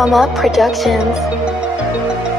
Come Up Productions.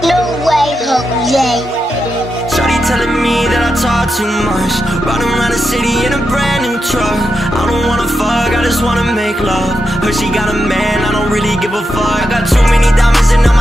No way, Jose. Shorty telling me that I talk too much. Riding around the city in a brand new truck. I don't wanna fuck, I just wanna make love. Heard she got a man, I don't really give a fuck. I got too many diamonds and on my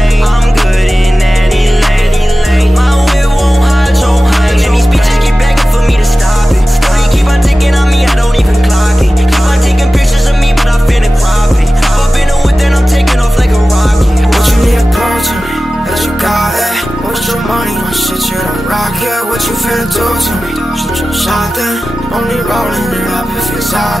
rolling if it's out.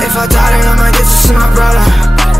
If I die then I might get to see my brother.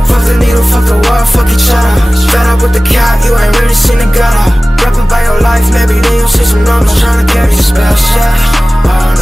Fuck the needle, fuck the world, fuck each other. Fed up with the cat, you ain't really seen the gutter. Rapping by your life, maybe then you'll see some numbers. Tryna get me spell shit.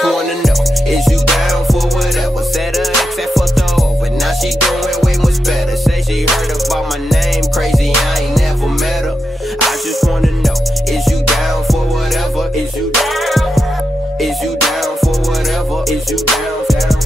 Just wanna know, is you down for whatever? Said her ex had fucked her over, now she doing way much better. Say she heard about my name, crazy, I ain't never met her. I just wanna know, is you down for whatever? Is you down? Is you down for whatever? Is you down, down?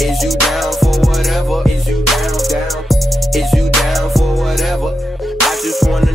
Is you down for whatever? Is you down, down? Is you down for whatever? I just wanna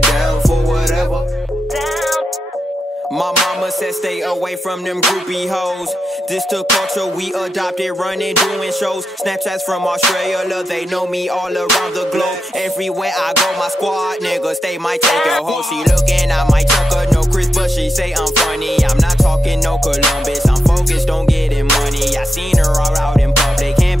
My mama said stay away from them groupie hoes. This the culture we adopted, running, doing shows. Snapchats from Australia, they know me all around the globe. Everywhere I go, my squad niggas, they might take a hoe. She looking, I might chuck her, no Chris, but she say I'm funny. I'm not talking no Columbus, I'm focused on getting money. I seen her all out in public, came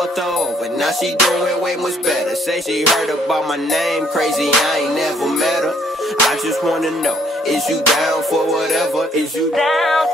fucked her over, now she doing way much better. Say she heard about my name, crazy, I ain't never met her. I just wanna know, is you down for whatever? Is you down?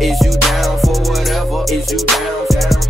Is you down for whatever? Is you down, down?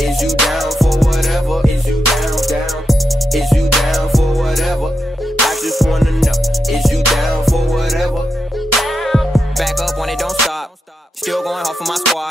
Is you down for whatever? Is you down, down? Is you down for whatever? I just wanna know, is you down for whatever? Back up when it don't stop. Still going hard for my squad.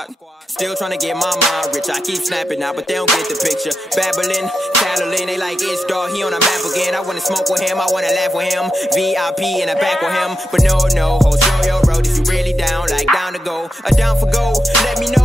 Still trying to get my mind rich. I keep snapping now, but they don't get the picture. Babbling, tattling, they like it's dog. He on a map again. I wanna smoke with him, I wanna laugh with him. VIP in the back with him. But no, no, hold show your road. Is you really down? Like down to go? A down for go? Let me know.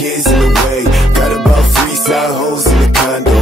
Kids in the way. Got about three side hoes in the condo.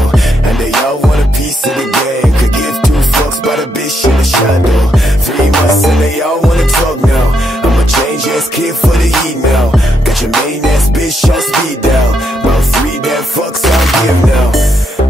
And they all want a piece of the game. Could give two fucks by the bitch in the shadow. Three months and they all wanna talk now. I'ma change ass kid for the heat now. Got your main ass bitch on speed down. About three damn fucks I'll give now.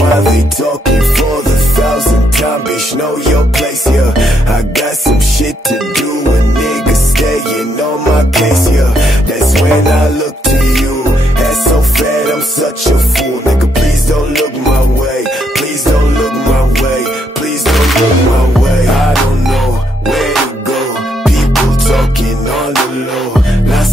While they talking for the thousand time, bitch, know your place, yeah. I got some shit to do, and niggas staying on my case, yeah. That's when I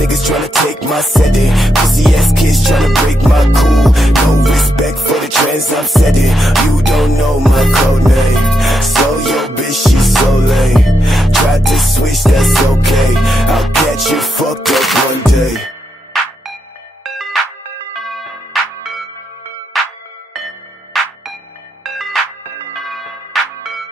niggas tryna take my setting. Pussy ass kids tryna break my cool. No respect for the trends I'm setting. You don't know my code name. So your bitch, she's so lame. Tried to switch, that's okay. I'll catch you fucked up one day.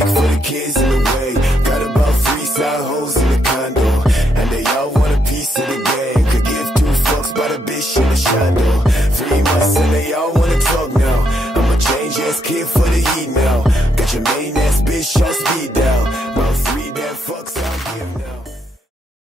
For the kids in the way. Got about three side hoes in the condo. And they all want a piece of the game. Could give two fucks by the bitch in the shadow. Three months and they all wanna talk now. I'm a change ass kid for the heat now. Got your main